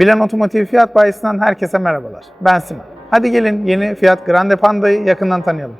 Bilen Otomotiv Fiyat Bayisi'nden herkese merhabalar. Ben Sinan. Hadi gelin yeni Fiat Grande Panda'yı yakından tanıyalım.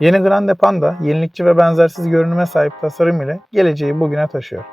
Yeni Grande Panda, yenilikçi ve benzersiz görünüme sahip tasarım ile geleceği bugüne taşıyor.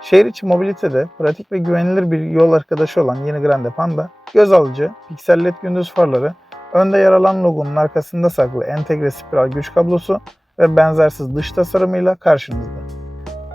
Şehir içi mobilitede pratik ve güvenilir bir yol arkadaşı olan yeni Grande Panda, göz alıcı, piksel led gündüz farları, önde yer alan logonun arkasında saklı entegre spiral güç kablosu ve benzersiz dış tasarımıyla karşınızda.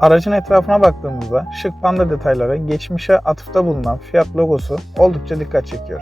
Aracın etrafına baktığımızda şık panda detaylara geçmişe atıfta bulunan Fiat logosu oldukça dikkat çekiyor.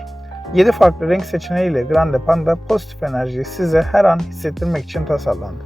7 farklı renk seçeneğiyle Grande Panda pozitif enerjiyi size her an hissettirmek için tasarlandı.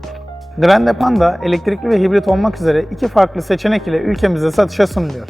Grande Panda elektrikli ve hibrit olmak üzere iki farklı seçenek ile ülkemizde satışa sunuluyor.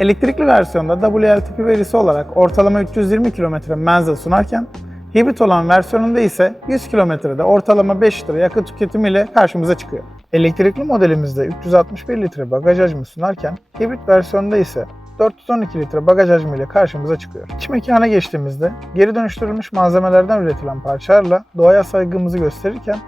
Elektrikli versiyonda WLTP verisi olarak ortalama 320 km menzil sunarken, hibrit olan versiyonunda ise 100 kilometrede ortalama 5 litre yakıt tüketimiyle karşımıza çıkıyor. Elektrikli modelimizde 361 litre bagaj hacmi sunarken, hibrit versiyonda ise 412 litre bagaj hacmiyle karşımıza çıkıyor. İç mekana geçtiğimizde geri dönüştürülmüş malzemelerden üretilen parçalarla doğaya saygımızı gösterirken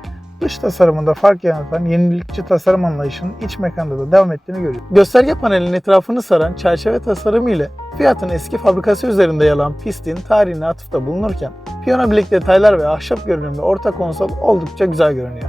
dış tasarımında fark yaratan yenilikçi tasarım anlayışının iç mekanda da devam ettiğini görüyoruz. Gösterge panelinin etrafını saran çerçeve tasarımı ile Fiat'ın eski fabrikası üzerinde yer alan pistin tarihine atıfta bulunurken piyano bilek detaylar ve ahşap görünümlü orta konsol oldukça güzel görünüyor.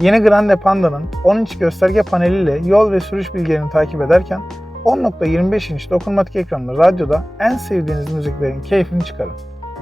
Yeni Grande Panda'nın 10 inç gösterge paneliyle yol ve sürüş bilgilerini takip ederken 10.25 inç dokunmatik ekranlı radyoda en sevdiğiniz müziklerin keyfini çıkarın.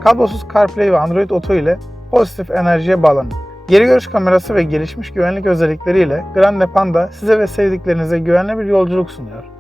Kablosuz CarPlay ve Android Auto ile pozitif enerjiye bağlanın. Geri görüş kamerası ve gelişmiş güvenlik özellikleriyle Grande Panda size ve sevdiklerinize güvenli bir yolculuk sunuyor.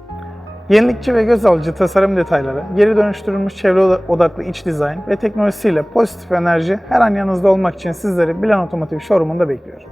Yenilikçi ve göz alıcı tasarım detayları, geri dönüştürülmüş çevre odaklı iç dizayn ve teknolojisiyle pozitif enerji her an yanınızda olmak için sizleri Bilen Otomotiv Showroom'unda bekliyor.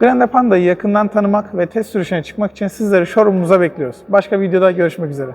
Grande Panda'yı yakından tanımak ve test sürüşüne çıkmak için sizleri showroom'umuza bekliyoruz. Başka videoda görüşmek üzere.